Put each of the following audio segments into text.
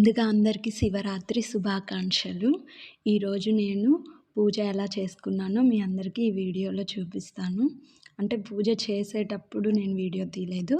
ముందుగా అందరికీ శివరాత్రి శుభాకాంక్షలు ఈరోజు నేను పూజ ఎలా చేసుకున్నానో మీ అందరికీ ఈ వీడియోలో చూపిస్తాను అంటే పూజ చేసేటప్పుడు నేను వీడియో తీయలేదు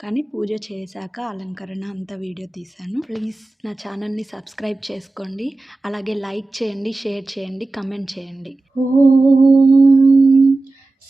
కానీ పూజ చేశాక అలంకరణ అంతా వీడియో తీశాను ప్లీజ్ నా ఛానల్ని సబ్స్క్రైబ్ చేసుకోండి అలాగే లైక్ చేయండి షేర్ చేయండి కమెంట్ చేయండి ॐ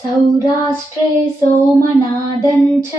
सौराष्ट्रे सोमनादं च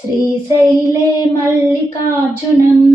श्रीशैले मल्लिकार्जुनम्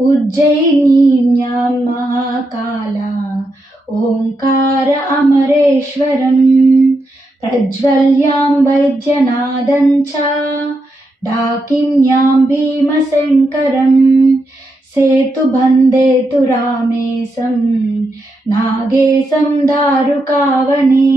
उज्जयिन्यां महाकाला ओङ्कार अमरेश्वरम् प्रज्वल्यां वैद्यनादं च डाकिन्यां भीमशङ्करम् रामेशं नागेशं दारुकावने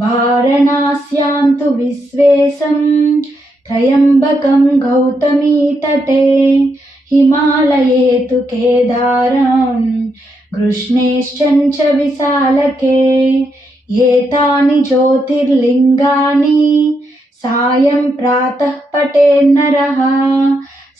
वारणास्यां तु विश्वेशं त्र्यम्बकं गौतमीतटे हिमालये तु केदारं कृष्णेश्चं च विशालके एतानि ज्योतिर्लिङ्गानि सायं प्रातः पठेन्नरः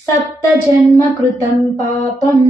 सप्तजन्मकृतं पापं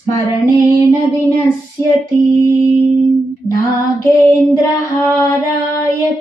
स्मरणेन विनश्यति नागेन्द्रहाराय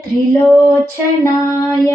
त्रिलोचनाय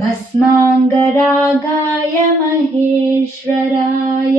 भस्माङ्गरागाय महेश्वराय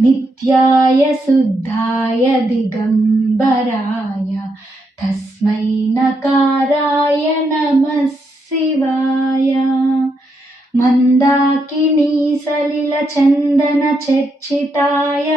नित्याय शुद्धाय दिगम्बराय तस्मै नकाराय नमः शिवाय मन्दाकिनी सलिलचन्दनचर्चिताय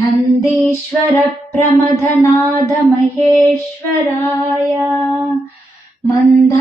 नन्दीश्वरप्रमथनादमहेश्वराय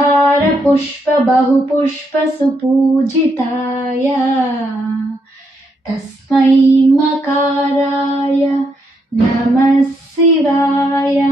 मन्दारपुष्पबहुपुष्पसुपूजिताय तस्मै मकाराय नमः शिवाय।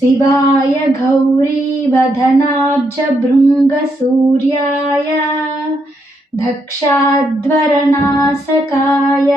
शिवाय गौरीवदनाब्जभृङ्गसूर्याय दक्षाध्वरनाशकाय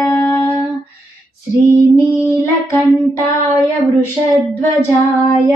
श्रीनीलकण्ठाय वृषध्वजाय।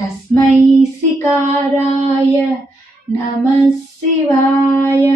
तस्मै सिकाराय नमः शिवाय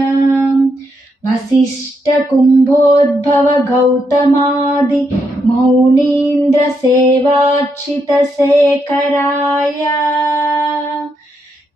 वसिष्ठकुम्भोद्भव गौतमादि मौनीन्द्रसेवार्चितशेखराय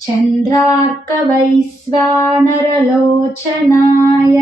चन्द्रार्कवैश्वानरलोचनाय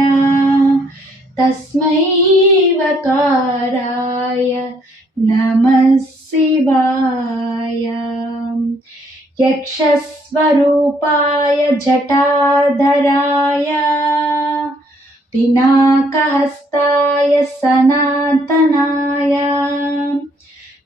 तस्मै वकाराय नमः शिवाय यक्षस्वरूपाय जटाधराय पिनाकहस्ताय सनातनाय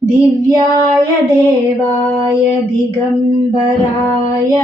दिव्याय देवाय दिगम्बराय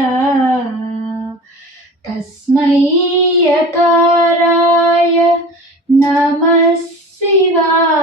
तस्मै यकाराय नमः